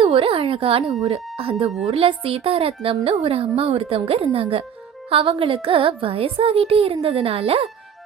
அது ஒரு அழகான ஊரு. அந்த ஊர்ல சீதாரத்னம்னு ஒரு அம்மா ஒருத்தவங்க இருந்தாங்க. அவங்களுக்கு வயசாகிட்டே இருந்ததுனால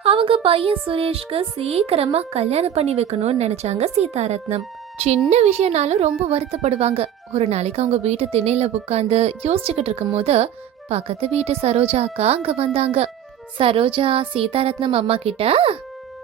அவங்க பையன் சுரேஷ்க்கு சீக்கிரமா கல்யாணம் பண்ணி வைக்கணும்னு நினைச்சாங்க சீதாரத்னம். சின்ன விஷயம்னாலும் ரொம்ப வருத்தப்படுவாங்க. ஒரு நாளைக்கு அவங்க வீட்டு திண்ணையில உட்காந்து யோசிச்சுக்கிட்டு இருக்கும்போது பக்கத்து வீட்டு சரோஜா அக்கா அங்க வந்தாங்க. சரோஜா சீதாரத்னம் அம்மா கிட்ட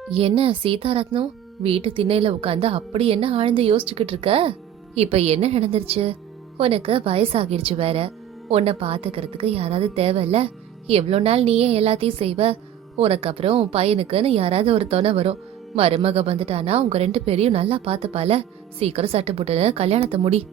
என்ன சீதாரத்னம்? வீட்டு திண்ணையில உட்காந்து அப்படி என்ன ஆழ்ந்து யோசிச்சுக்கிட்டு இருக்க? இப்ப என்ன நடந்துருச்சு? உனக்கு வயசாகிடுச்சு வேற. உன்னை பாத்துக்கிறதுக்கு யாராவது தேவையில்ல? எவ்வளோ நாள் நீயே எல்லாத்தையும் செய்வ? உனக்கு அப்புறம் உன் பையனுக்குன்னு யாராவது ஒரு துணை வரும். மருமக வந்துட்டானா உங்க ரெண்டு பேரையும் நல்லா பார்த்துப்பால சீக்கிரம் சட்டை போட்டுன்னு கல்யாணத்தை முடி.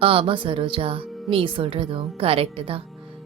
ஆமா சரோஜா நீ சொல்றதும் கரெக்டு தான்.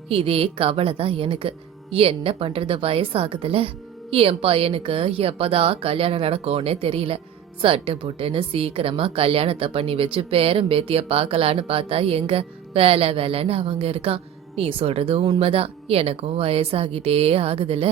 இதே கவலை தான் எனக்கு. என்ன பண்றது வயசாகுதுல? என் பையனுக்கு எப்பதான் கல்யாணம் நடக்கும்னே தெரியல. சட்டை போட்டுன்னு சீக்கிரமா கல்யாணத்தை பண்ணி வச்சு பேரம் பேத்திய பார்க்கலான்னு பார்த்தா எங்க வேலை வேலைன்னு அவங்க இருக்கான். நீ சொல்றதும் உண்மைதான். எனக்கும் வயசாகிட்டே ஆகுதுல்ல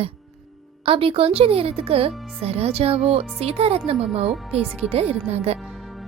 அப்படி கொஞ்ச நேரத்துக்கு சரோஜாவோ சீதாரத்னம் அம்மாவோ பேசிக்கிட்டு இருந்தாங்க.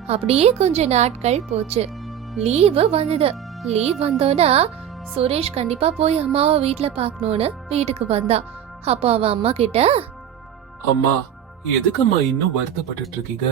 அப்படியே கொஞ்ச நாட்கள் போச்சு. லீவு வந்தது. லீவ் வந்தோன்னா சுரேஷ் கண்டிப்பா போய் அம்மாவை வீட்டுல பாக்கணும்னு வீட்டுக்கு வந்தான் அப்போ அவன் அம்மா கிட்ட அம்மா எதுக்கம்மா இன்னும் வருத்தப்பட்டுட்டு இருக்கீங்க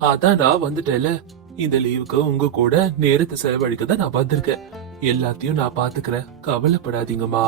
அதான் நான் வந்துட்டேல இந்த லீவுக்கு உங்க கூட நேரத்தை செலவழிக்க தான் நான் வந்திருக்கேன். எல்லாத்தையும் நான் பாத்துக்கிறேன். கவலைப்படாதீங்கம்மா.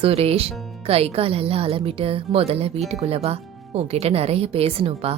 சுரேஷ் கை காலெல்லாம் அலம்பிட்டு முதல்ல வீட்டுக்குள்ள வா. உன்கிட்ட நிறைய பேசணும்ப்பா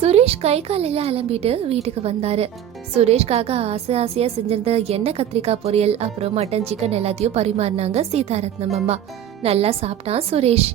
சுரேஷ் கை காலெல்லாம் அலம்பிட்டு வீட்டுக்கு வந்தாரு. சுரேஷ்காக ஆசை ஆசையா செஞ்சிருந்த எண்ணெய் கத்திரிக்காய் பொரியல் அப்புறம் மட்டன் சிக்கன் எல்லாத்தையும் பரிமாறினாங்க சீதாரத்னம் அம்மா. நல்லா சாப்பிட்டான் சுரேஷ்.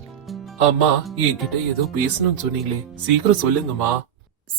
அம்மா என்கிட்ட ஏதோ பேசணும்னு சொன்னீங்களே. சீக்கிரம் சொல்லுங்கம்மா.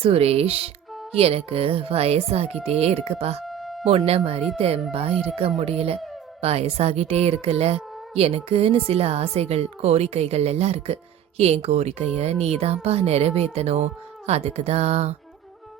சுரேஷ் எனக்கு வயசாகிட்டே இருக்குப்பா. முன்ன மாதிரி தெம்பா இருக்க முடியல. வயசாகிட்டே இருக்குல்ல. எனக்குன்னு சில ஆசைகள் கோரிக்கைகள் எல்லாம் இருக்கு. என் கோரிக்கைய நீதான்ப்பா நிறைவேத்தணும். அதுக்கு தான்.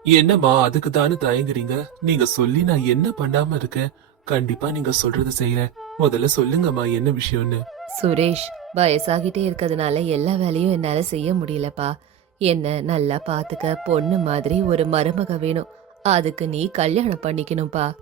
என்னம்மா அதுக்கு தானே தயங்குறீங்க? நீங்க சொல்லி நான் என்ன பண்ணாம இருக்கேன்? கண்டிப்பா நீங்க சொல்றத செய்யறேன். முதல்ல சொல்லுங்கம்மா என்ன விஷயம்னு. சுரேஷ் வயசாகிட்டே இருக்கிறதுனால எல்லா வேலையும் என்னால செய்ய முடியலப்பா. என்ன நல்லா பாத்துக்க பொண்ணு மாதிரி ஒரு மருமக வேணும். அதுக்கு நீ கல்யாணம் பண்ணிக்கணும்ப்பா.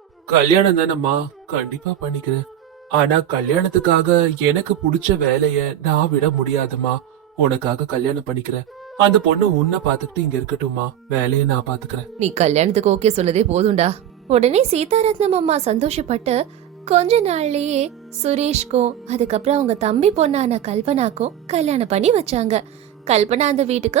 கல்யாணம் தானம்மா? கண்டிப்பா பண்ணிக்கிறேன். ஆனா கல்யாணத்துக்காக எனக்கு பிடிச்ச வேலைய நான் விட முடியாதும்மா. உனக்காக கல்யாணம் பண்ணிக்கிறேன். அந்த பொண்ணு உன்னை பாத்துக்கிட்டு இங்க இருக்கட்டும்மா. வேலைய நான் பாத்துக்கிறேன். நீ கல்யாணத்துக்கு ஓகே சொன்னதே போதும்டா. உடனே சீதாரத்னம் அம்மா சந்தோஷப்பட்டு கொஞ்ச நாள்லயே சுரேஷ்க்கும் அதுக்கப்புறம் அவங்க தம்பி பொண்ணான கல்பனாக்கும் கல்யாணம் பண்ணி வச்சாங்க. கல்பனா அந்த வீட்டுக்கு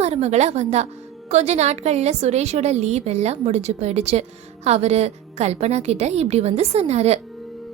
மருமகளா வந்தா. கொஞ்ச நாட்கள்ல சுரேஷோட லீவ் எல்லாம் முடிஞ்சு போயிடுச்சு. அவரு கல்பனா கிட்ட இப்படி வந்து சொன்னாரு.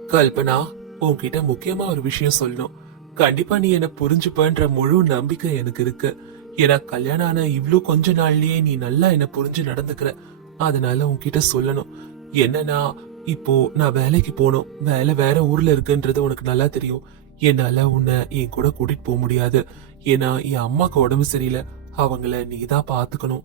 கல்பனா உன்கிட்ட முக்கியமா ஒரு விஷயம் சொல்லணும். கண்டிப்பா நீ என்ன புரிஞ்சுப்பன்ற முழு நம்பிக்கை எனக்கு இருக்கு. ஏன்னா கல்யாணம் ஆன இவ்ளோ கொஞ்ச நாள்லயே நீ நல்லா என்ன புரிஞ்சு நடந்துக்கிற. அதனால உன்கிட்ட சொல்லணும். என்னன்னா இப்போ நான் வேலைக்கு போகணும். வேலை வேற ஊர்ல இருக்குன்றது உனக்கு நல்லா தெரியும். என்னால உன்னை என் கூட கூட்டிட்டு போக முடியாது. ஏன்னா என் அம்மாக்கு உடம்பு சரியில்லை. அவங்கள நீ தான் பாத்துக்கணும்.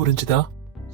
புரிஞ்சுதா?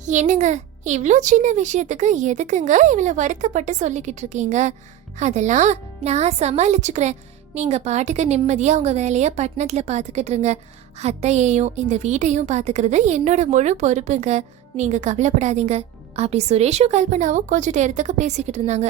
என்னங்க? இவ்ளோ சின்ன விஷயத்துக்கு எதுக்குங்க இவ்வளவு வருத்தப்பட்டு சொல்லிக்கிட்டு இருக்கீங்க? அதெல்லாம் நான் சமாளிச்சுக்கிறேன். நீங்க பாட்டுக்கு நிம்மதியா உங்க வேலைய பட்டணத்துல பாத்துக்கிட்டு இருங்க. அத்தையையும் இந்த வீட்டையும் பாத்துக்கிறது என்னோட முழு பொறுப்புங்க. நீங்க கவலைப்படாதீங்க. அப்படி சுரேஷும் கல்பனாவும் கொஞ்ச நேரத்துக்கு பேசிக்கிட்டு இருந்தாங்க.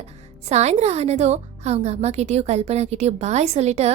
சாயந்தரம் ஆனதும் அவங்க அம்மா கிட்டயும் கல்பனா கிட்டயும் பாய் சொல்லிட்டு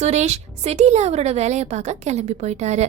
சுரேஷ் சிட்டில அவரோட வேலையை பார்க்க கிளம்பி போயிட்டாரு.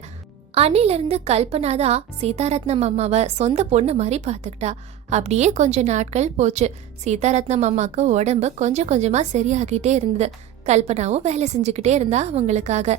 அன்னில இருந்து கல்பனா தான் சீதாரத்னம் அம்மாவை சொந்த பொண்ணு மாதிரி பார்த்துக்கிட்டா. அப்படியே கொஞ்ச நாட்கள் போச்சு. சீதாரத்னம் அம்மாக்கு உடம்பு கொஞ்சம் கொஞ்சமா சரியாகிட்டே இருந்தது. கல்பனாவும் வேலை செஞ்சுக்கிட்டே இருந்தா அவங்களுக்காக.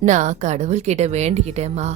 நான் கடவுள்கிட்ட வேண்டிக்கிட்டேம்மா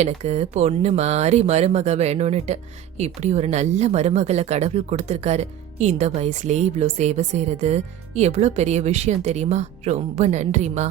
எனக்கு பொண்ணு மாதிரி மருமக வேணும்னுட்டு. இப்படி ஒரு நல்ல மருமகளை கடவுள் கொடுத்துருக்காரு. இந்த வயசுலயே இவ்வளோ சேவை செய்யறது எவ்வளோ பெரிய விஷயம் தெரியுமா? ரொம்ப நன்றிம்மா.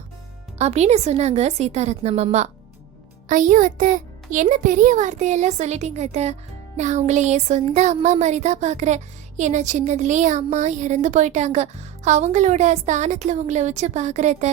அப்படின்னு சொன்னாங்க சீதாரத்னம் அம்மா. ஐயோ அத்தை என்ன பெரிய வார்த்தையெல்லாம் சொல்லிட்டீங்க அத்தை? நான் உங்களை என் சொந்த அம்மா மாதிரி தான் பார்க்குறேன் ஏன்னா சின்னதுலேயே அம்மா இறந்து போயிட்டாங்க. அவங்களோட ஸ்தானத்தில் உங்களை வச்சு பார்க்குறத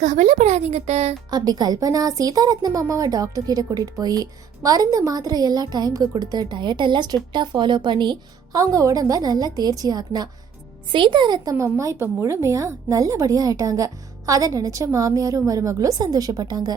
கவலைப்படாதீங்க த அப்படி கல்பனா சீதாரத்னம் அம்மாவை டாக்டர் கிட்ட கூட்டிட்டு போய் மருந்து மாத்திரை எல்லாம் டைம்க்கு கொடுத்து டயட் எல்லாம் ஸ்ட்ரிக்டா ஃபாலோ பண்ணி அவங்க உடம்ப நல்லா தேர்ச்சி ஆக்குனா சீதாரத்னம் அம்மா இப்ப முழுமையா நல்லபடியா ஆயிட்டாங்க. அதை நினைச்ச மாமியாரும் மருமகளும் சந்தோஷப்பட்டாங்க.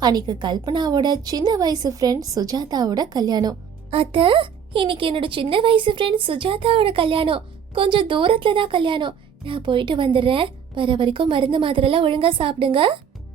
அன்னைக்கு கல்பனாவோட சின்ன வயசு ஃப்ரெண்ட் சுஜாதாவோட கல்யாணம். அத்த இன்னைக்கு என்னோட சின்ன வயசு ஃப்ரெண்ட் சுஜாதாவோட கல்யாணம். கொஞ்சம் தூரத்துல தான் கல்யாணம். நான் போயிட்டு வந்துடுறேன். வர வரைக்கும் மருந்து மாத்திரெல்லாம் ஒழுங்கா சாப்பிடுங்க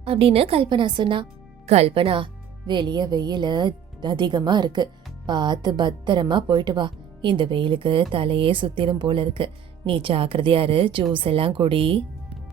அப்படின்னு கல்பனா சொன்னா. கல்பனா வெளிய வெயில் அதிகமா இருக்கு. பார்த்து பத்திரமா போயிட்டு வா. இந்த வெயிலுக்கு தலையே சுத்திரும் போல இருக்கு. நீ ஜாக்கிரதையாரு ஜூஸ் எல்லாம் குடி.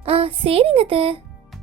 ஆ சரிங்க த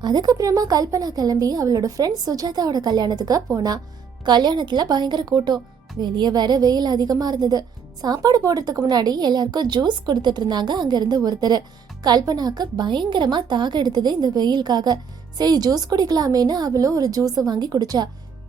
அதுக்கப்புறமா கல்பனா கிளம்பி அவளோட ஃப்ரெண்ட் சுஜாதாவோட கல்யாணத்துக்கு போனா. கல்யாணத்துல பயங்கர கூட்டம். வெளியே வேற வெயில் அதிகமா இருந்தது. சாப்பாடு போடுறதுக்கு முன்னாடி எல்லாருக்கும் ஜூஸ் கொடுத்துட்டு இருந்தாங்க. அங்க ஒருத்தர். கல்பனாக்கு பயங்கரமா தாக எடுத்தது இந்த வெயிலுக்காக. சரி ஜூஸ் குடிக்கலாமேன்னு அவளும் ஒரு ஜூஸ் வாங்கி குடிச்சா.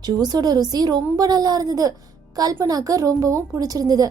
ஜூஸோட ருசி ரொம்ப நல்லா இருந்தது. கல்பனாக்கு ரொம்பவும் பிடிச்சிருந்தது.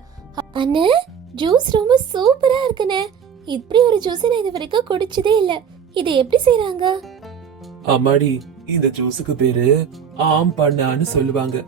அண்ணே ஜூஸ் ரொம்ப சூப்பரா இருக்குண்ணே. இப்படி ஒரு ஜூஸ் நான் இது வரைக்கும் குடிச்சதே இல்ல. இது எப்படி செய்றாங்க? அம்மாடி இந்த ஜூஸுக்கு பேரு ஆம் பண்ணான்னு சொல்லுவாங்க.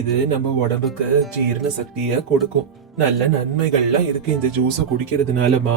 இது நம்ம உடம்புக்கு ஜீரண சக்திய கொடுக்கும். நல்ல நன்மைகள்லாம் இருக்கு இந்த ஜூஸ குடிக்கிறதுனாலமா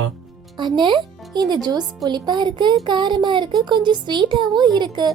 அண்ணே இந்த ஜூஸ் புளிப்பா இருக்கு காரமா இருக்கு கொஞ்சம் ஸ்வீட்டாவும் இருக்கு.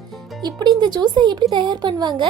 இப்படி இந்த ஜூஸை எப்படி தயார் பண்ணுவாங்க?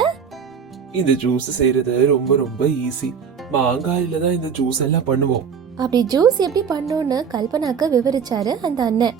இந்த ஜூஸ் செய்யறது ரொம்ப ரொம்ப ஈஸி மாங்காயில தான் இந்த ஜூஸ் எல்லாம் பண்ணுவோம். அப்படி ஜூஸ் எப்படி பண்ணோன்னு கல்பனாக்கு விவரிச்சாரு அந்த அண்ணன்.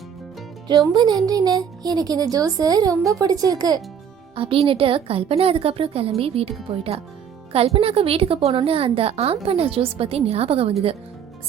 ரொம்ப நன்றிண்ணே எனக்கு இந்த ஜூஸ் ரொம்ப பிடிச்சிருக்கு. அப்படின்னுட்டு கல்பனா அதுக்கப்புறம் கிளம்பி வீட்டுக்கு போயிட்டா. கல்பனாக்கு வீட்டுக்கு போனோன்னு அந்த ஆம் பண்ண ஜூஸ் பத்தி ஞாபகம் வந்தது.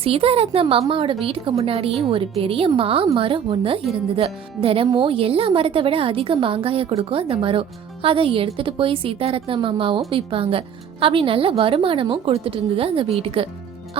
சீதாரத்னம் அம்மாவோட வீட்டுக்கு முன்னாடி ஒரு பெரிய மா மரம் ஒண்ணு இருந்தது. தினமும் எல்லா மரத்தை விட அதிக மாங்காய கொடுக்கும் அந்த மரம். அதை எடுத்துட்டு போய் சீதாரத்னம் அம்மாவும் விற்பாங்க அப்படி நல்ல வருமானமும் கொடுத்துட்டு இருந்தது அந்த வீட்டுக்கு.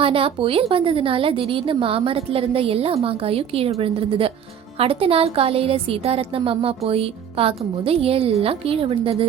ஆனா புயல் வந்ததுனால திடீர்னு மாமரத்துல இருந்த எல்லா மாங்காயும் கீழே விழுந்திருந்தது. அடுத்த நாள் காலையில சீதாரத்னம் அம்மா போய் பார்க்கும்போது எல்லாம் கீழே விழுந்தது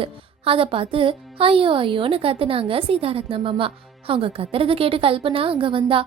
அதை பார்த்து ஐயோ ஐயோன்னு கத்துனாங்க சீதாரத்னம் அம்மா அவங்க கத்துறத கேட்டு கல்பனா அங்க வந்தா.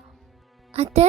அத்த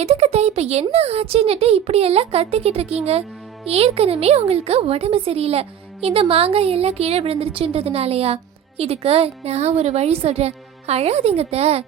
எதுக்கு இப்ப என்ன ஆச்சுன்னுட்டு இப்படி எல்லாம் கத்திக்கிட்டு இருக்கீங்க? ஏற்கனவே உங்களுக்கு உடம்பு சரியில்லை. இந்த மாங்காய் எல்லாம் கீழே விழுந்துருச்சுன்றதுனாலயா? இதுக்கு நான் ஒரு வழி சொல்றேன். அழாதீங்கத்த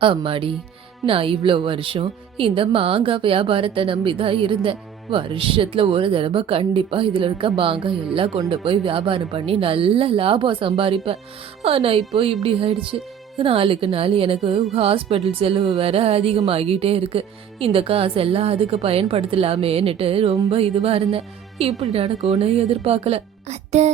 அம்மாடி நான் இவ்வளோ வருஷம் இந்த மாங்காய் வியாபாரத்தை நம்பி தான் இருந்தேன். வருஷத்துல ஒரு தடவை கண்டிப்பா இதுல இருக்க மாங்காய் எல்லாம் கொண்டு போய் வியாபாரம் பண்ணி நல்ல லாபம் சம்பாதிப்பேன் ஆனா இப்போ இப்படி ஆயிடுச்சு. நாளுக்கு நாள் எனக்கு ஹாஸ்பிட்டல் செலவு வேற அதிகமாகிட்டே இருக்கு. இந்த காசெல்லாம் அதுக்கு பயன்படுத்தலாமேன்னுட்டு ரொம்ப இதுவா இருந்தேன். இப்படி நடக்கும்னு எதிர்பார்க்கல. அத்தை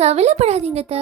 கவலைப்படாதீங்க அத்தை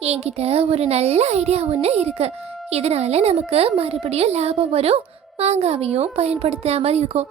என்கிட்ட ஒரு நல்ல ஐடியா ஒன்று இருக்கு. இதனால நமக்கு மறுபடியும் லாபம் வரும். மாங்காவையும் பயன்படுத்துற மாதிரி இருக்கும்.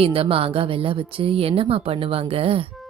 இந்த மாங்காய் வெள்ளை வச்சு என்னம்மா பண்ணுவாங்க?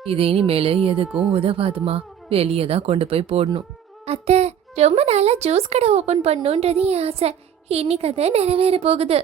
இது இனிமேல எதுக்கும் உதவாதுமா? வெளியே தான் கொண்டு போய் போடணும். அத்தை ரொம்ப நாளா ஜூஸ் கடை ஓபன் பண்ணுன்றது என் ஆசை. இன்னைக்கு அது நிறைவேற போகுது.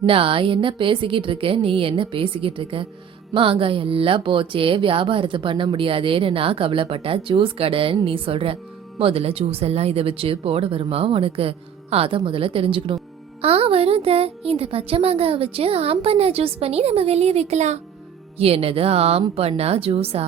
நான் என்ன பேசிக்கிட்டு இருக்கேன்? நீ என்ன பேசிக்கிட்டு இருக்க? மாங்காய் எல்லாம் போச்சே வியாபாரத்தை பண்ண முடியாதேன்னு நான் கவலைப்பட்டா ஜூஸ் கடைன்னு நீ சொல்ற. முதல்ல ஜூஸ் எல்லாம் இதை வச்சு போட வருமா உனக்கு? அத முதல்ல தெரிஞ்சுக்கணும். ஆ வரும் அத்தை. இந்த பச்சை மாங்காவை வச்சு ஆம்பண்ணா ஜூஸ் பண்ணி நம்ம வெளியே விற்கலாம் என்னது ஆம் பண்ணா ஜூஸா?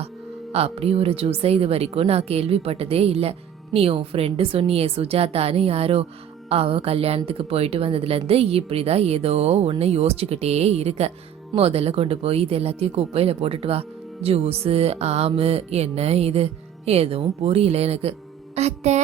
அப்படி ஒரு ஜூஸை இது வரைக்கும் நான் கேள்விப்பட்டதே இல்ல. நீ உன் ஃப்ரெண்டு சொன்னியே சுஜாதான்னு யாரோ. அவ கல்யாணத்துக்கு போயிட்டு வந்ததுல இருந்து இப்படிதான் ஏதோ ஒன்னு யோசிச்சுக்கிட்டே இருக்க. முதல்ல கொண்டு போய் இது எல்லாத்தையும் குப்பையில போட்டுட்டு வா. ஜூஸு ஆமு என்ன இது? எதுவும் புரியல எனக்கு. அத்தை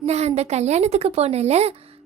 நான் அந்த கல்யாணத்துக்கு போனேன்ல.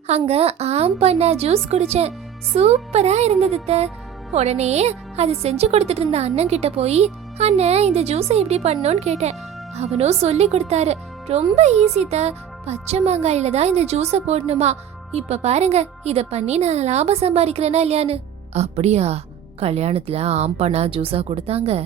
அங்க ஆம்பண்ணா ஜூஸ் குடிச்சேன். சூப்பரா இருந்தது உடனே அது செஞ்சு கொடுத்துட்டு இருந்த அண்ணன் கிட்ட போய் அண்ணன் இந்த ஜூஸை எப்படி பண்ணணும்னு கேட்டேன். அவனும் சொல்லி கொடுத்தாரு. ரொம்ப ஈஸி த பச்சை மாங்காயில தான் இந்த ஜூஸை போடணுமா. இப்ப பாருங்க இத பண்ணி நான் லாபம் சம்பாதிக்கிறேனா இல்லையான்னு. அப்படியா? கல்யாணத்துல ஆம்பனா ஜூஸா கொடுத்தாங்க.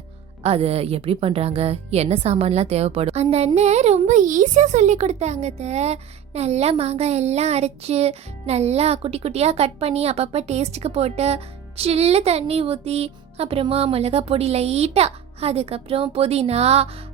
அது எப்படி பண்றாங்க? என்ன சாமான்லாம் தேவைப்படும்? அந்த அண்ணன் ரொம்ப ஈஸியா சொல்லி கொடுத்தாங்க நல்லா மாங்காய் எல்லாம் அரைச்சு நல்லா குட்டி குட்டியா கட் பண்ணி அப்பப்ப டேஸ்ட்டுக்கு போட்டு சில்லு தண்ணி ஊத்தி அப்புறமா மிளகா பொடி லைட்டா அதுக்கப்புறம் புதினா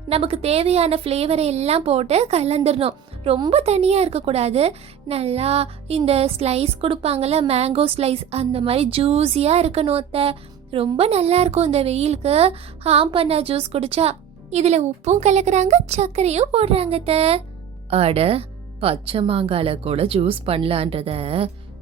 நமக்கு தேவையான ஃப்ளேவரை எல்லாம் போட்டு கலந்துடணும். ரொம்ப தனியாக இருக்கக்கூடாது. நல்லா இந்த ஸ்லைஸ் கொடுப்பாங்கள்ல மேங்கோ ஸ்லைஸ் அந்த மாதிரி ஜூஸியாக இருக்கணும் அத்தை. ரொம்ப நல்லா இருக்கும் இந்த வெயிலுக்கு. ஆம் பண்ணா ஜூஸ் குடிச்சா. இதுல உப்பும் கலக்குறாங்க சர்க்கரையும் போடுறாங்க. அட பச்சை மாங்கால கூட ஜூஸ் பண்ணலான்றத.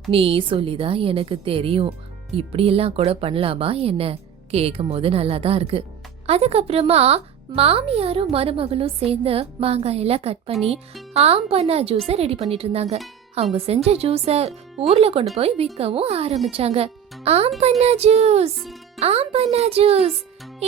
நீ சொல்லிதான் எனக்கு தெரியும். இப்படியெல்லாம் கூட பண்ணலாமா என்ன? கேட்கும் போது நல்லா தான் இருக்கு. அதுக்கப்புறமா மாமியாரும் மருமகளும் சேர்ந்து மாங்காயெல்லாம் கட் பண்ணி ஆம் பண்ணா ஜூஸை ரெடி பண்ணிட்டு இருந்தாங்க. அவங்க செஞ்ச ஜூஸ ஊர்ல கொண்டு போய் விற்கவும் ஆரம்பிச்சாங்க. ஆம்பண்ணா ஜூஸ்! ஆம்பண்ணா ஜூஸ்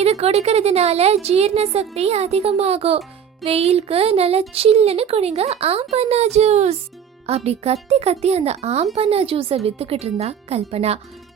இது குடிக்கிறதுனால ஜீரண சக்தி அதிகமாகும். வெயிலுக்கு நல்லா சில்லுன்னு குடிங்க ஆம்பண்ணா ஜூஸ் அப்படி கத்தி கத்தி அந்த ஆம்பண்ணா ஜூஸை வித்துக்கிட்டு இருந்தா கல்பனா.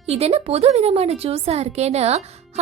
இது என்ன புது விதமான ஜூஸா இருக்கேன்னு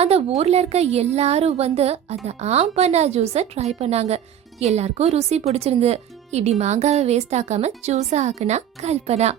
அந்த ஊர்ல இருக்க எல்லாரும் வந்து அந்த ஆம்பண்ணா ஜூஸை ட்ரை பண்ணாங்க. எல்லாருக்கும் ருசி பிடிச்சிருந்து. இப்படி மாங்காவை வேஸ்ட் ஆக்காம ஜூஸா ஆக்குனா கல்பனா.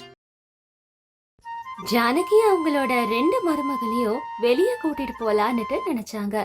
ஜானகி அவங்களோட ரெண்டு மருமகளையும் வெளியே கூட்டிட்டு போலான்னுட்டு நினைச்சாங்க.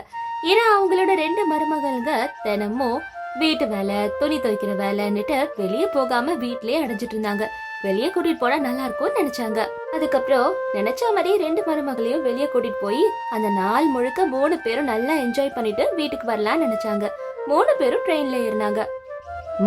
ஏன்னா அவங்களோட ரெண்டு மருமகளுங்க தினமும் வீட்டு வேலை துணி துவைக்கிற வேலைன்னுட்டு வெளியே போகாம வீட்லயே அடைஞ்சிட்டு இருந்தாங்க. வெளியே கூட்டிட்டு போனா நல்லா இருக்கும்னு நினைச்சாங்க. அதுக்கப்புறம் நினைச்ச மாதிரி ரெண்டு மருமகளையும் வெளியே கூட்டிட்டு போய் அந்த நாள் முழுக்க மூணு பேரும் நல்லா என்ஜாய் பண்ணிட்டு வீட்டுக்கு வரலாம்னு நினைச்சாங்க. மூணு பேரும் ட்ரெயின்ல ஏறினாங்க.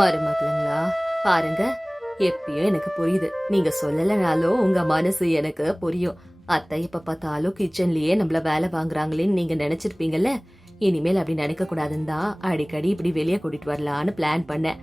மருமகளுங்களா பாருங்க. எப்பயும் எனக்கு புரியுது. நீங்க சொல்லலைனாலும் உங்க மனசு எனக்கு புரியும். அத்தை இப்ப பார்த்தாலும் கிச்சன்லயே நம்மள வேலை வாங்குறாங்களேன்னு நீங்க நினைச்சிருப்பீங்கல்ல? இனிமேல் அப்படி நினைக்க கூடாதுன்னு தான் அடிக்கடி இப்படி வெளியே கூட்டிட்டு வரலான்னு பிளான் பண்ணேன்.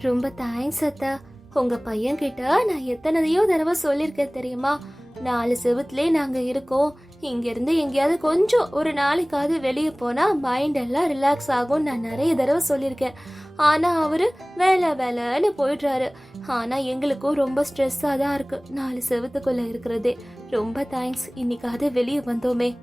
ரொம்ப தேங்க்ஸ் அத்தா. உங்க பையன் கிட்ட நான் எத்தனையோ தடவை சொல்லியிருக்கேன் தெரியுமா? நாலு செவுத்துலயே நாங்க இருக்கோம். இங்கேருந்து எங்கேயாவது கொஞ்சம் ஒரு நாளைக்காவது வெளியே போனா மைண்ட் எல்லாம் ரிலாக்ஸ் ஆகும் நான் நிறைய தடவை சொல்லியிருக்கேன். ஆனா அவரு வேலை வேலைன்னு போயிடுறாரு. ஆனா எங்களுக்கும் ரொம்ப ஸ்ட்ரெஸ்ஸாக தான் இருக்கு. நாலு செவத்துக்குள்ள இருக்கிறதே. ரொம்ப தேங்க்ஸ் இன்னைக்காவது வெளியே வந்தோமே.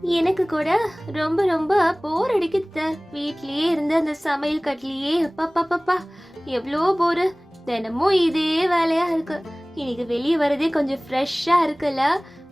எனக்கு கூட ரொம்ப ரொம்ப போர் அடிக்குது வீட்லயே இருந்து அந்த சமையல் கட்டிலேயே அப்பா எவ்வளோ போரு தினமும் இதே வேலையா இருக்கு. இன்னைக்கு வெளியே வரதே கொஞ்சம் ஃப்ரெஷ்ஷாக இருக்குல்ல.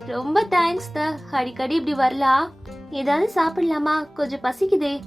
ரொம்ப தேங்க்ஸ் த. அடிக்கடி இப்படி வரலாம் ஏதாவது சாப்பிடலாமா? கொஞ்சம் பசிக்குதே.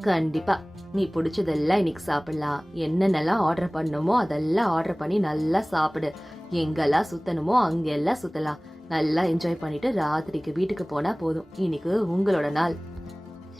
கண்டிப்பா. நீ பிடிச்சதெல்லாம் இன்னைக்கு சாப்பிடலாம். என்னென்னலாம் ஆர்டர் பண்ணணுமோ அதெல்லாம் ஆர்டர் பண்ணி நல்லா சாப்பிடு. எங்கெல்லாம் சுத்தணுமோ அங்கெல்லாம் சுத்தலாம். நல்லா என்ஜாய் பண்ணிட்டு ராத்திரிக்கு வீட்டுக்கு போனா போதும். இன்னைக்கு உங்களோட நாள்.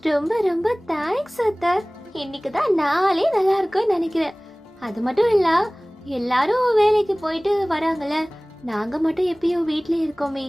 ரொம்ப ரொம்ப தேங்க்ஸ் அத்த. இன்னைக்கு தான் நாளே நல்லா இருக்கும்னு நினைக்கிறேன். அது மட்டும் இல்ல எல்லாரும் வேலைக்கு போயிட்டு வராங்கல்ல. நாங்க மட்டும் எப்பயும் வீட்லயே இருக்கோமே.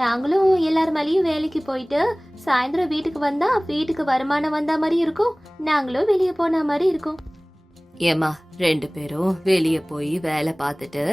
நாங்களும் எல்லார் மேலேயும் வேலைக்கு போயிட்டு சாயந்தரம் வீட்டுக்கு வந்தா வீட்டுக்கு வருமானம் வந்தா மாதிரி இருக்கும். நாங்களும் வெளியே போன மாதிரி இருக்கும். ஏமா ரெண்டு பேரும் வெளிய போய் வேலை பார்த்துட்டு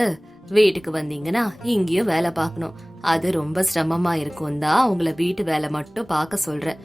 வீட்டுக்கு வந்தீங்கன்னா இங்கேயும் வேலை பார்க்கணும். அது ரொம்ப சிரமமா இருக்கும் தான் உங்களை வீட்டு வேலை மட்டும் பார்க்க சொல்றேன்.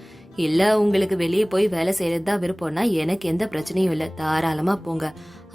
இல்ல உங்களுக்கு வெளியே போய் வேலை செய்யறது தான் விருப்பம்னா எனக்கு எந்த பிரச்சனையும் இல்ல. தாராளமா போங்க.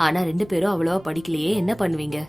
ஆனா ரெண்டு பேரும் அவ்வளவா படிக்கலையே என்ன பண்ணுவீங்க?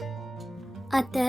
அத்த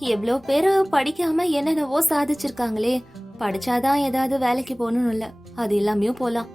எவ்வளோ பேர் படிக்காம என்னென்னவோ சாதிச்சிருக்காங்களே. படிச்சாதான் ஏதாவது வேலைக்கு போகணும்னு இல்ல. அது எல்லாமே போலாம்.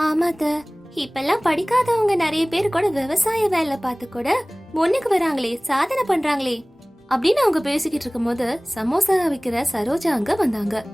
ஆமாத்த இப்பெல்லாம் படிக்காதவங்க நிறைய பேர் கூட விவசாய வேலை பார்த்து கூட முன்னுக்கு வராங்களே சாதனை பண்றாங்களே. அப்படின்னு அவங்க பேசிக்கிட்டு இருக்கும்போது சமோசா விற்கிற சரோஜா அங்க வந்தாங்க.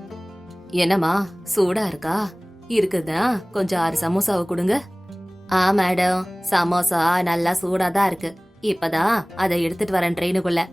என்னம்மா சூடா இருக்கா? இருக்குதா? கொஞ்சம் ஆறு சமோசாவை கொடுங்க. ஆ மேடம். சமோசா நல்லா சூடா தான் இருக்கு. இப்பதான் அதை எடுத்துட்டு வரேன் ட்ரெயினுக்குள்ள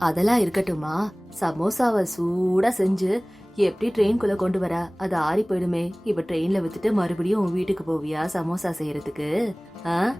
அதெல்லாம் இருக்கட்டுமா சமோசாவை சூடா செஞ்சு எப்படி ட்ரெயின்குள்ள கொண்டு வர? அது ஆறி போயிடுமே. இப்ப ட்ரெயின்ல வித்துட்டு மறுபடியும் உன் வீட்டுக்கு போவியா சமோசா செய்யறதுக்கு? ஆ?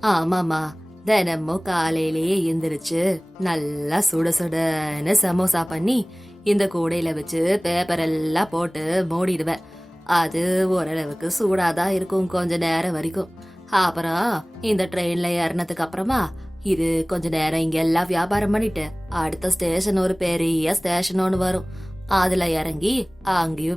ஆமாமா தினமும் காலையிலேயே எந்திரிச்சு நல்லா சுட சுடன்னு சமோசா பண்ணி இந்த கூடையில வச்சு பேப்பர் எல்லாம் போட்டு மூடிடுவேன். அது ஓரளவுக்கு சூடாதான் இருக்கும் கொஞ்ச நேரம் வரைக்கும். அப்புறம் இந்த ட்ரெயின்ல ஏறினதுக்கு அப்புறமா இது கொஞ்ச நேரம் இங்க எல்லாம் வியாபாரம் பண்ணிட்டு அடுத்த ஸ்டேஷன் ஒரு பெரிய ஸ்டேஷன் ஒன்று வரும். அதுல இறங்கி அங்கேயும்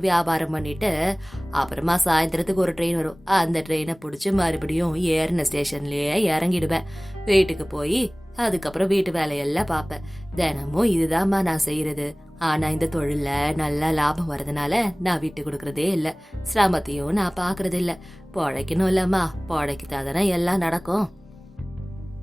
வியாபாரம் பண்ணிட்டு அப்புறமா சாயந்தரத்துக்கு ஒரு ட்ரெயின் வரும். அந்த ட்ரெயினை பிடிச்சி மறுபடியும் ஏறின ஸ்டேஷன்லயே இறங்கிடுவேன். வீட்டுக்கு போய் அதுக்கப்புறம் வீட்டு வேலையெல்லாம் பார்ப்பேன். தினமும் இதுதான்மா நான் செய்யறது. ஆனா இந்த தொழில நல்ல லாபம் வரதுனால நான் விட்டு கொடுக்கறதே இல்ல. சிரமத்தையும் நான் பாக்குறது இல்ல பொழைக்கணும் இல்லம்மா. பொழைக்கிட்டாதானே எல்லாம் நடக்கும்.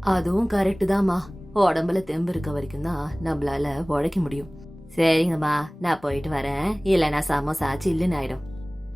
அதுவும் கரெக்டு தான்மா உடம்புல தெம்பு இருக்க வரைக்கும் தான் நம்மளால உழைக்க முடியும். சரிங்கம்மா நான் போயிட்டு வரேன். இல்லைனா சமோசா சில்லுன்னு ஆயிடும்.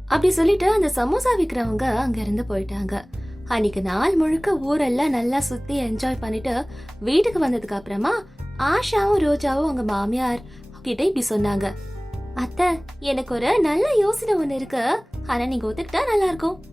அப்படி சொல்லிட்டு அந்த சமோசா விற்கிறவங்க அங்க இருந்து போயிட்டாங்க. அன்னைக்கு நாள் முழுக்க ஊரெல்லாம் நல்லா சுத்தி என்ஜாய் பண்ணிட்டு வீட்டுக்கு வந்ததுக்கு அப்புறமா ஆஷாவும் ரோஜாவும் அவங்க மாமியார் கிட்ட இப்படி சொன்னாங்க. அத்தை எனக்கு ஒரு நல்ல யோசனை ஒண்ணு இருக்கு. ஆனா நீங்க ஒத்துக்கிட்டா நல்லா இருக்கும்.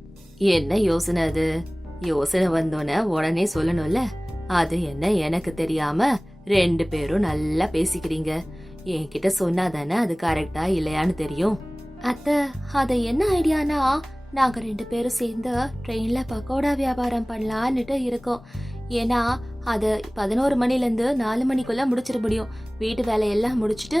என்ன யோசனை அது? யோசனை வந்தோன்ன உடனே சொல்லணும்ல? அது என்ன எனக்கு தெரியாம ரெண்டு பேரும் நல்லா பேசிக்கிறீங்க. என்கிட்ட சொன்னாதானே அது கரெக்டா இல்லையான்னு தெரியும். அத்தை அத என்ன ஐடியானா? நாங்க ரெண்டு பேரும் சேர்ந்து ட்ரெயின்ல பக்கோடா வியாபாரம் பண்ணலான்னுட்டு இருக்கோம். ஏன்னா அதை பதினோரு மணிலேருந்து நாலு மணிக்குள்ளே முடிச்சிட முடியும். வீட்டு வேலையெல்லாம் முடிச்சுட்டு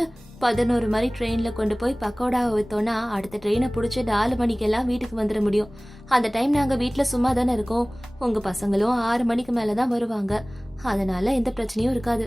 பதினோரு மணி ட்ரெயினில் கொண்டு போய் பக்கோடாவை வைத்தோன்னா அடுத்த ட்ரெயினை பிடிச்சி நாலு மணிக்கெல்லாம் வீட்டுக்கு வந்துட முடியும். அந்த டைம் நாங்கள் வீட்டில் சும்மா தானே இருக்கோம். உங்கள் பசங்களும் ஆறு மணிக்கு மேலே தான் வருவாங்க. அதனால எந்த பிரச்சனையும் இருக்காது.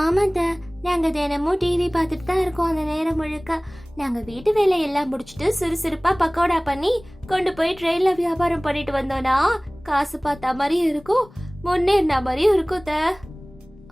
ஆமாங்க நாங்க தினமும் டிவி பார்த்துட்டு தான் இருக்கோம் அந்த நேரம் முழுக்க. நாங்க வீட்டு வேலையெல்லாம் முடிச்சுட்டு சுறுசுறுப்பா பக்கோடா பண்ணி கொண்டு போய் ட்ரெயின்ல வியாபாரம் பண்ணிட்டு வந்தோம்னா காசு பார்த்தா மாதிரியும் இருக்கும். முன்னேறின மாதிரியும் இருக்கும் த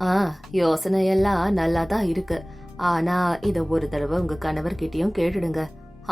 ஆ யோசனை எல்லாம் நல்லா தான் இருக்கு. ஆனா இத ஒரு தடவை உங்க கணவர்கிட்டயும் கேட்டுடுங்க.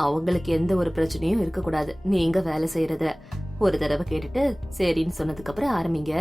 அவங்களுக்கு எந்த ஒரு பிரச்சனையும் இருக்கக்கூடாது. நீங்க வேலை செய்யறதுல ஒரு தடவை கேட்டுட்டு சரின்னு சொன்னதுக்கு அப்புறம் ஆரம்பிங்க.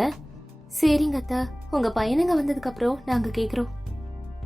சரிங்க அத்தா. உங்க பையனுங்க வந்ததுக்கு அப்புறம் நாங்க கேக்குறோம்.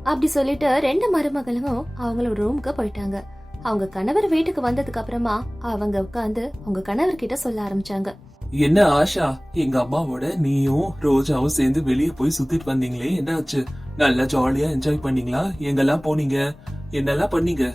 அப்படி சொல்லிட்டு ரெண்டு மருமகளும் அவங்களோட ரூமுக்கு போயிட்டாங்க. அவங்க கணவர் வீட்டுக்கு வந்ததுக்கு அப்புறமா அவங்க உட்காந்து உங்க கணவர் கிட்ட சொல்ல ஆரம்பிச்சாங்க. என்ன ஆஷா? எங்க அம்மாவோட நீயும் ரோஜாவும் சேர்ந்து வெளியே போய் சுத்திட்டு வந்தீங்களே. என்ன ஆச்சு நல்லா ஜாலியா என்ஜாய் பண்ணீங்களா? எங்கெல்லாம் போனீங்க? என்னெல்லாம் பண்ணீங்க?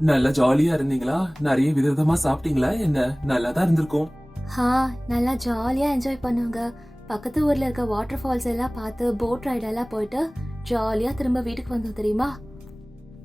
நல்லா ஜாலியா இருந்தீங்களா? நிறைய விதவிதமா சாப்பிட்டீங்களா? என்ன? நல்லா தான் இருந்திருக்கும். ஹா நல்லா ஜாலியா என்ஜாய் பண்ணுங்க. பக்கத்து ஊர்ல இருக்க வாட்டர் ஃபால்ஸ் எல்லாம் பார்த்து போட் ரைட் எல்லாம் போயிட்டு ஜாலியா திரும்ப வீட்டுக்கு வந்தோம் தெரியுமா?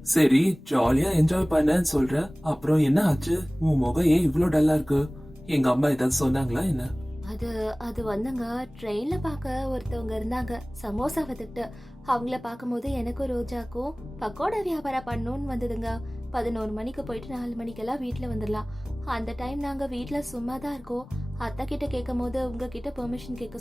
சரி ஜாலியா என்ஜாய் பண்ணேன்னு சொல்ற. அப்புறம் என்ன ஆச்சு? உன் முகம் ஏன் இவ்ளோ டல்லா இருக்கு? எங்க அம்மா ஏதாவது சொன்னாங்களா என்ன? அது அது வந்துங்க. ட்ரெயின்ல பார்க்க ஒருத்தவங்க இருந்தாங்க. சமோசா வித்துட்டு அவங்கள பார்க்கும்போது எனக்கும் ரோஜாக்கும் பக்கோடா வியாபாரம் பண்ணணும்னு வந்ததுங்க. பதினோரு மணிக்கு போயிட்டு நாலு மணிக்கெல்லாம் வீட்டில் வந்துடலாம். அந்த டைம் நாங்கள் வீட்டில் சும்மா தான் இருக்கோம். அத்தை கிட்ட கேட்கும் போது உங்ககிட்ட பெர்மிஷன் கேட்க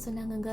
சொன்னாங்கங்க.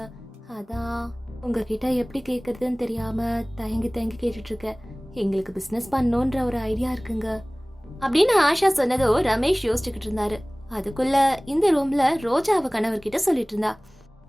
அதான் உங்ககிட்ட எப்படி கேட்கறதுன்னு தெரியாம தயங்கி தயங்கி கேட்டுட்டு இருக்கேன் எங்களுக்கு பிசினஸ் பண்ணோன்ற ஒரு ஐடியா இருக்குங்க. அப்படின்னு ஆஷா சொன்னதோ ரமேஷ் யோசிச்சுக்கிட்டு இருந்தாரு. அதுக்குள்ள இந்த ரூம்ல ரோஜா அவ கணவர்கிட்ட சொல்லிட்டு இருந்தா.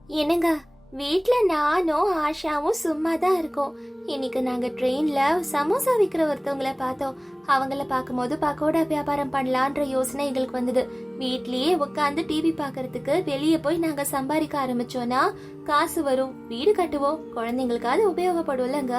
என்னங்க வீட்ல நானும் ஆஷாவும் சும்மா தான் இருக்கோம். இன்னைக்கு நாங்க ட்ரெயின்ல சமோசா விற்கிற ஒருத்தவங்கள பார்த்தோம். அவங்கள பார்க்கும்போது பக்கோடா வியாபாரம் பண்ணலான்ற யோசனை எங்களுக்கு வந்தது. வீட்லயே உட்காந்து டிவி பார்க்கறதுக்கு வெளியே போய் நாங்க சம்பாதிக்க ஆரம்பிச்சோம்னா காசு வரும் வீடு கட்டுவோம் குழந்தைங்களுக்காவது உபயோகப்படும்லங்க.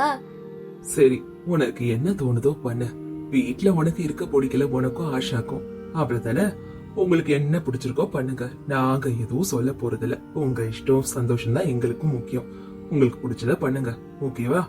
சரி உனக்கு என்ன தோணுதோ பண்ணு. வீட்ல உனக்கு இருக்க பிடிக்கல உனக்கும் ஆஷாக்கும். அவ்வளவுதானே? உங்களுக்கு என்ன பிடிச்சிருக்கோ பண்ணுங்க. நாங்க எதுவும் சொல்ல போறதில்ல. உங்க இஷ்டம் சந்தோஷம் தான் எங்களுக்கும் முக்கியம். உங்களுக்கு பிடிச்சத பண்ணுங்க. ஓகேவா?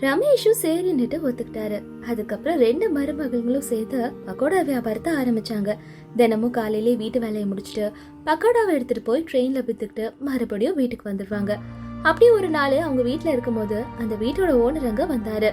ரமேஷும் சரின்னுட்டு ஒத்துக்கிட்டாரு. அதுக்கப்புறம் ரெண்டு மருமகளும் சேர்த்து பக்கோடா வியாபாரத்தை ஆரம்பிச்சாங்க. தினமும் காலையிலே வீட்டு வேலையை முடிச்சுட்டு பக்கோடாவை எடுத்துட்டு போய் ட்ரெயின்ல வித்துக்கிட்டு மறுபடியும் வீட்டுக்கு வந்துடுவாங்க அப்படி ஒரு நாள் அவங்க வீட்ல இருக்கும்போது அந்த வீட்டோட ஓனர் அங்க வந்தாரு.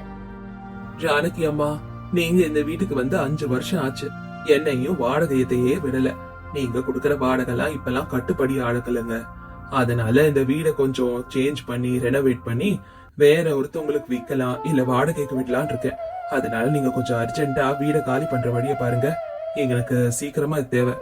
ஜானகி அம்மா நீங்க இந்த வீட்டுக்கு வந்து அஞ்சு வருஷம் ஆச்சு. என்னையும் வாடகையத்தையே விடல. நீங்க கொடுக்கற வாடகைலாம் இப்பெல்லாம் கட்டுப்படி ஆளுக்கலங்க அதனால இந்த வீடை கொஞ்சம் சேஞ்ச் பண்ணி ரெனோவேட் பண்ணி வேற ஒருத்தவங்களுக்கு விற்கலாம் இல்ல வாடகைக்கு விடலான் இருக்கேன். அதனால நீங்க கொஞ்சம் அர்ஜென்ட்டா வீடை காலி பண்ற வழிய பாருங்க. எங்களுக்கு சீக்கிரமா இது தேவை.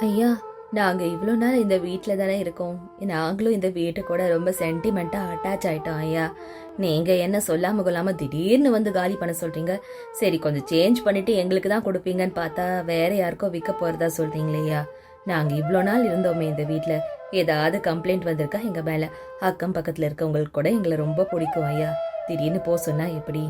ஐயா நாங்க இவ்வளோ நாள் இந்த வீட்டில் தானே இருக்கோம். நாங்களும் இந்த வீட்டு கூட ரொம்ப சென்டிமெண்ட்டாக அட்டாச் ஆயிட்டோம் ஐயா. நீங்க என்ன சொல்லாம கொள்ளாம திடீர்னு வந்து காலி பண்ண சொல்றீங்க? சரி கொஞ்சம் சேஞ்ச் பண்ணிட்டு எங்களுக்கு தான் கொடுப்பீங்கன்னு பார்த்தா வேற யாருக்கோ விற்க போறதா சொல்றீங்களேயா நாங்க இவ்வளோ நாள் இருந்தோமே இந்த வீட்டில் ஏதாவது கம்ப்ளைண்ட் வந்திருக்கா எங்க மேல? அக்கம் பக்கத்துல இருக்கவங்களுக்கு கூட எங்களை ரொம்ப பிடிக்கும் ஐயா. திடீர்னு போ சொன்னா எப்படி?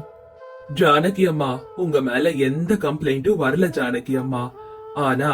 ஜானகி அம்மா உங்க மேல எந்த கம்ப்ளைண்ட்டும் வரல ஜானகி அம்மா. ஆனா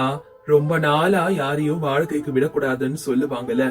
ரொம்ப நாளா யாரையும் வாழ்க்கைக்கு விடக்கூடாதுன்னு சொல்லுவாங்கல்ல.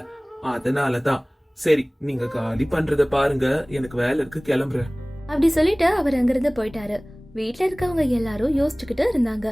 அதனாலதான் சரி நீங்க காலி பண்றத பாருங்க. எனக்கு வேலை இருக்கு கிளம்புறேன். அப்படி சொல்லிட்டு அவர் அங்கிருந்து போயிட்டாரு. வீட்ல இருக்கவங்க எல்லாரும் யோசிச்சுக்கிட்டு இருந்தாங்க.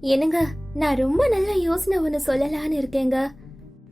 என்னங்க நான் ரொம்ப நல்ல யோசனை ஒண்ணு சொல்லலான்னு இருக்கேங்க.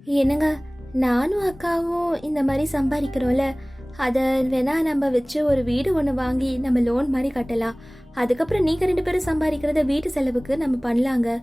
என்னங்க நானும் அக்காவும் இந்த மாதிரி சம்பாதிக்கிறோம்ல. அத வேணா நம்ம வச்சு ஒரு வீடு ஒன்று வாங்கி நம்ம லோன் மாதிரி கட்டலாம். அதுக்கப்புறம் நீங்க ரெண்டு பேரும் சம்பாதிக்கிறத வீட்டு செலவுக்கு நம்ம பண்ணலாங்க.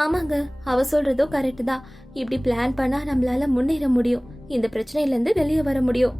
ஆமாங்க அவ சொல்றதும் கரெக்ட் தான். இப்படி பிளான் பண்ணா நம்மளால முன்னேற முடியும். இந்த பிரச்சனையில இருந்து வெளியே வர முடியும்.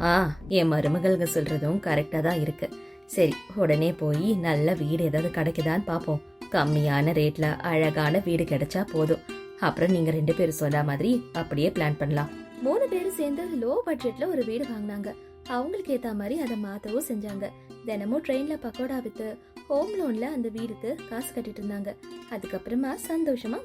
ஆ என் மருமகள்க சொல்றதும் கரெக்டா தான் இருக்கு. சரி உடனே போய் நல்ல வீடு ஏதாவது கிடைக்குதான்னு பாப்போம். கம்மியான ரேட்ல அழகான வீடு கிடைச்சா போதும். அப்புறம் நீங்க ரெண்டு பேரும் சொன்ன மாதிரி அப்படியே பிளான் பண்ணலாம். மூணு பேரும் சேர்ந்து லோ பட்ஜெட்ல ஒரு வீடு வாங்கினாங்க. அவங்களுக்கு ஏத்த மாதிரி அதை மாத்தவும் செஞ்சாங்க. தினமும் ட்ரெயின்ல பக்கோடா வித்து ஹோம் லோன்ல அந்த வீடுக்கு காசு கட்டிட்டு இருந்தாங்க. அதுக்கப்புறமா சந்தோஷமா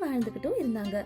வாழ்ந்துகிட்டும் இருந்தாங்க.